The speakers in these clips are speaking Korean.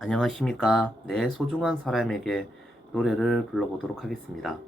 안녕하십니까. 내 소중한 사람에게 노래를 불러보도록 하겠습니다.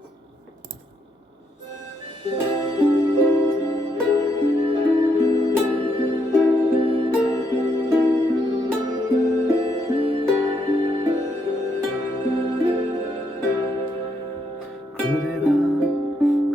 그대가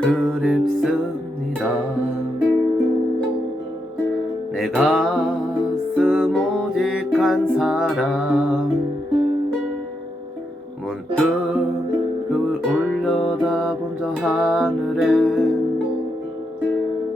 그립습니다. 내가 그 올려다본 저 하늘엔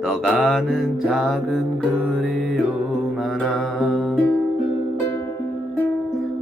떠가는 작은 그리움 하나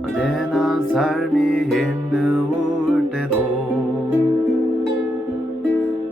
언제나 삶이 힘겨울 때도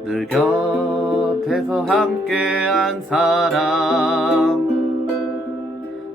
늘 곁에서 함께한 사람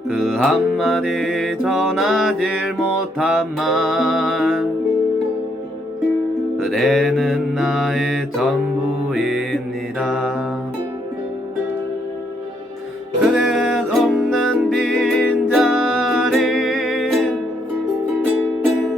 그 한마디 전하질 못한 말 그대는 나의 전부입니다. 그대 없는 빈자리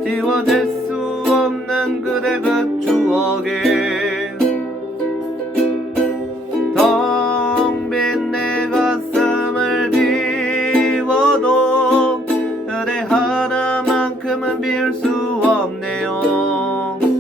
지워질 수 없는 그대 그 하나만큼은 비울 수 없네요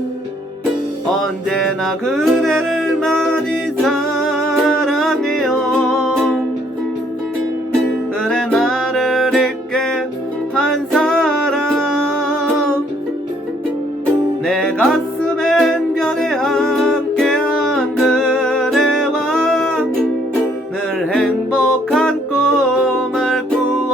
언제나 그대를 많이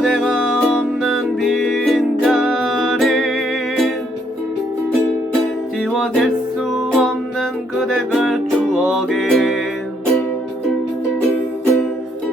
그대가 없는 빈자리 지워질 수 없는 그대 그 추억이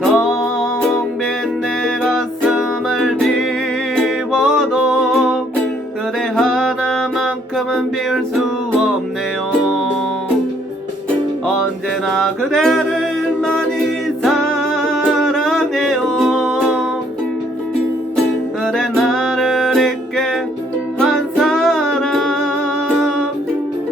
텅 빈 내 가슴을 비워도 그대 하나만큼은 비울 수 없네요. 언제나 그대를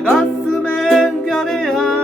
내 가슴엔 별이 함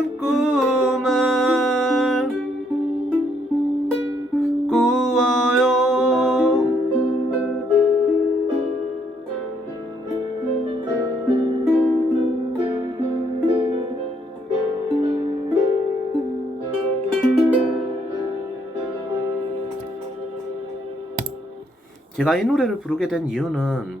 제가 이 노래를 부르게 된 이유는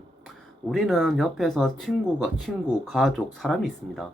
우리는 옆에서 친구가 친구, 가족, 사람이 있습니다.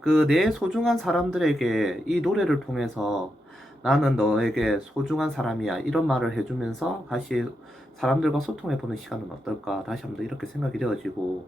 그 내 소중한 사람들에게 이 노래를 통해서 나는 너에게 소중한 사람이야 이런 말을 해주면서 다시 사람들과 소통해보는 시간은 어떨까 다시 한번 이렇게 생각이 되어지고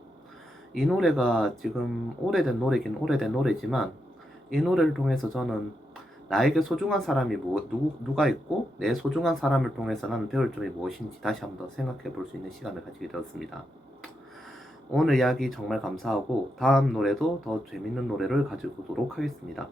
이 노래가 지금 오래된 노래긴 오래된 노래지만 이 노래를 통해서 저는 나에게 소중한 사람이 뭐, 누구, 누가 있고 내 소중한 사람을 통해서 나는 배울 점이 무엇인지 다시 한번 생각해 볼 수 있는 시간을 가지게 되었습니다. 오늘 이야기 정말 감사하고 다음 노래도 더 재밌는 노래를 가지고 오도록 하겠습니다.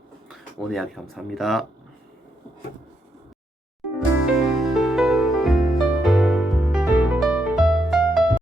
오늘 이야기 감사합니다.